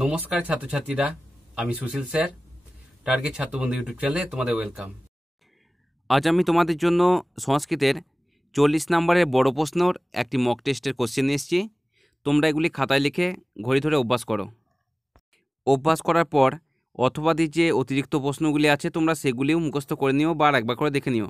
নমস্কার ছাত্রছাত্রীরা, আমি সুশীল স্যার। টার্গেট ছাত্রবন্ধু ইউটিউব চ্যানেলে তোমাদের ওয়েলকাম আজ আমি তোমাদের জন্য সংস্কৃতের চল্লিশ নম্বরের বড় প্রশ্নর একটি মক টেস্টের কোশ্চেন নিয়ে এসেছি। তোমরা এগুলি খাতায় লিখে ঘড়ি ধরে অভ্যাস করো। অভ্যাস করার পর অথবাদি যে অতিরিক্ত প্রশ্নগুলি আছে, তোমরা সেগুলিও মুখস্থ করে নিও বা একবার করে দেখে নিও।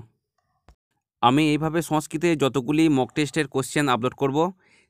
আমি এইভাবে সংস্কৃতে যতগুলি মক টেস্টের কোশ্চেন আপলোড করব,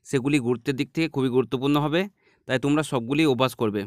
সেগুলি গুরুত্বের দিক থেকে খুবই গুরুত্বপূর্ণ হবে। তাই তোমরা সবগুলি অভ্যাস করবে।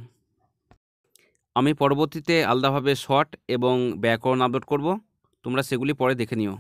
আমি পরবর্তীতে আলাদাভাবে শর্ট এবং ব্যাকরণ আপলোড করব। তোমরা সেগুলি পরে দেখে নিও।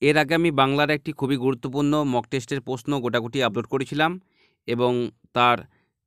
এর আগে আমি বাংলার একটি খুবই গুরুত্বপূর্ণ মক টেস্টের প্রশ্ন গোটাগুটি আপলোড করেছিলাম এবং তার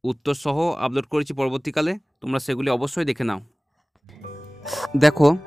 উত্তর সহ আপলোড করেছি পরবর্তীকালে। তোমরা সেগুলি অবশ্যই দেখে নাও। দেখো,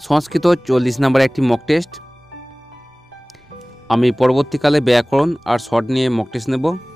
সংস্কৃত চল্লিশ নাম্বার একটি মক টেস্ট আমি পরবর্তীকালে ব্যাকরণ আর শর্ট নিয়ে মক টেস্ট নেব।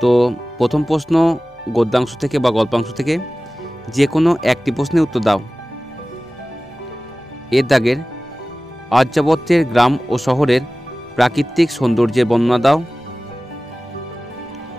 তো প্রথম প্রশ্ন, গদ্যাংশ থেকে বা গল্পাংশ থেকে যে কোনো একটি প্রশ্নের উত্তর দাও। এর দাগের, আর্যাবত্যের গ্রাম ও শহরের প্রাকৃতিক সৌন্দর্যের বর্ণনা দাও।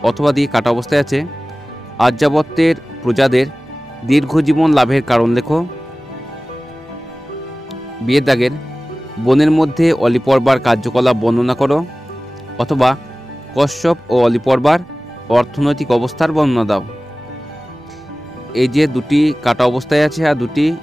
অথবা দিয়ে কাটা অবস্থায় আছে, আর্যাবত্যের প্রজাদের দীর্ঘজীবন লাভের কারণ লেখো। বিয়ের দাগের, বনের মধ্যে অলিপর্বার কার্যকলাপ বর্ণনা করো, অথবা কশ্যপ ও অলিপর্বার অর্থনৈতিক অবস্থার বর্ণনা দাও। এই যে দুটি কাটা অবস্থায় আছে আর দুটি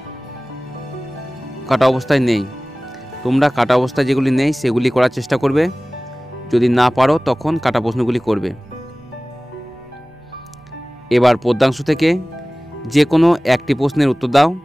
কাটা অবস্থায় নেই। তোমরা কাটা অবস্থায় যেগুলি নেই, সেগুলি করার চেষ্টা করবে। যদি না পারো, তখন কাটা প্রশ্নগুলি করবে। এবার পদ্মাংশ থেকে যে কোনো একটি প্রশ্নের উত্তর দাও।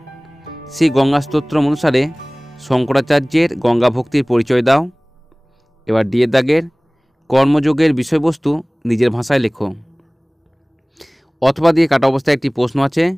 সেই গঙ্গা স্তোত্র অনুসারে শঙ্করাচার্যের গঙ্গা ভক্তির পরিচয় দাও। এবার ডিয়ের দাগের কর্মযোগের বিষয়বস্তু নিজের ভাষায় লেখো। অথবা দিয়ে কাটা অবস্থায় একটি প্রশ্ন আছে,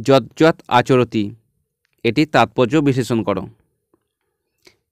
যৎ যৎ আচরতি। এটি তাৎপর্য বিশ্লেষণ করো।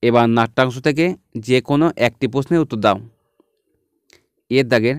এবার নাট্যাংশ থেকে যে কোনো একটি প্রশ্নের উত্তর দাও। এর দাগের,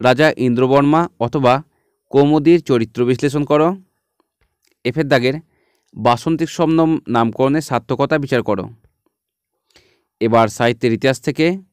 রাজা ইন্দ্রবর্মা অথবা কৌমুদীর চরিত্র বিশ্লেষণ করো। এফের দাগের, বাসন্তিক শব্দম নামকরণের সার্থকতা বিচার করো। এবার সাহিত্যের ইতিহাস থেকে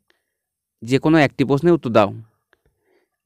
যে কোনো একটি প্রশ্নের উত্তর দাও।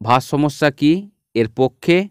ভাষ সমস্যা কি? এর পক্ষে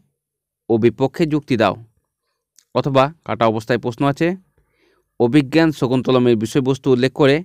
ও বিপক্ষে যুক্তি দাও। অথবা কাটা অবস্থায় প্রশ্ন আছে। অভিজ্ঞান শকুন্তলমের বিষয়বস্তু উল্লেখ করে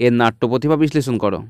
এর নাট্য প্রতিভা বিশ্লেষণ করো।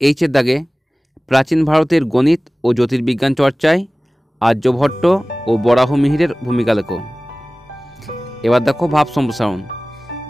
এইচের দাগে, প্রাচীন ভারতের গণিত ও জ্যোতির্বিজ্ঞান চর্চায় আর্যভট্ট ও বরাহ মিহিরের ভূমিকা লেখো। এবার দেখো ভাব সম্প্রসারণ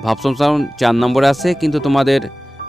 ভাব সম্প্রসারণ চার নম্বরে আসে কিন্তু তোমাদের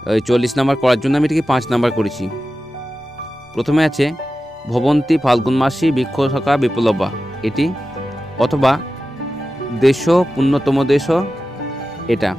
ওই চল্লিশ নাম্বার করার জন্য আমি এটিকে পাঁচ নাম্বার করেছি। প্রথমে আছে ভবন্তী ফাল্গুন মাসি বৃক্ষ থাকা বিপ্লবা। এটি অথবা দেশ পূর্ণতম দেশ এটা।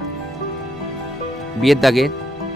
বিয়ের দাগে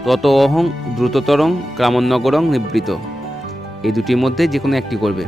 তত অহং দ্রুততরং ক্রামনগরং নিবৃত। এই দুটির মধ্যে যে কোনো একটি করবে।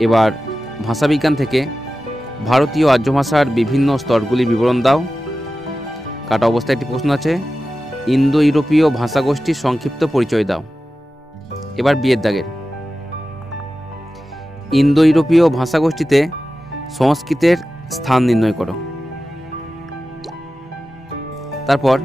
এবার ভাষাবিজ্ঞান থেকে ভারতীয় আর্য ভাষার বিভিন্ন স্তরগুলির বিবরণ দাও। কাটা অবস্থায় একটি প্রশ্ন আছে ইন্দো ইউরোপীয় ভাষাগোষ্ঠীর সংক্ষিপ্ত পরিচয় দাও। এবার বিয়ের দাগের। ইন্দো ইউরোপীয় ভাষাগোষ্ঠীতে সংস্কৃতের স্থান নির্ণয় করো। তারপর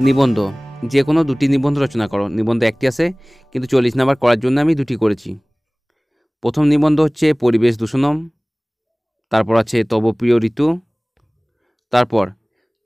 নিবন্ধ। যে কোনো দুটি নিবন্ধ রচনা করো। নিবন্ধ একটি আছে, কিন্তু চল্লিশ নাম্বার করার জন্য আমি দুটি করেছি। প্রথম নিবন্ধ হচ্ছে পরিবেশ দূষণম, তারপর আছে তবপ্রিয় ঋতু, তারপর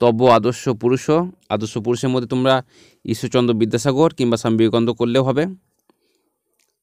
তব আদর্শ পুরুষ, আদর্শ পুরুষের মধ্যে তোমরা ঈশ্বরচন্দ্র বিদ্যাসাগর কিংবা স্বামী বিবেকানন্দ করলেও হবে।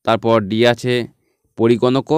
তারপর ডি আছে পরিগণক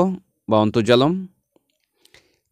বা অন্তর্জালম।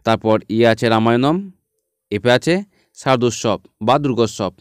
তারপর ই আছে রামায়ণম। এপে আছে শারদোৎসব বা দুর্গোৎসব।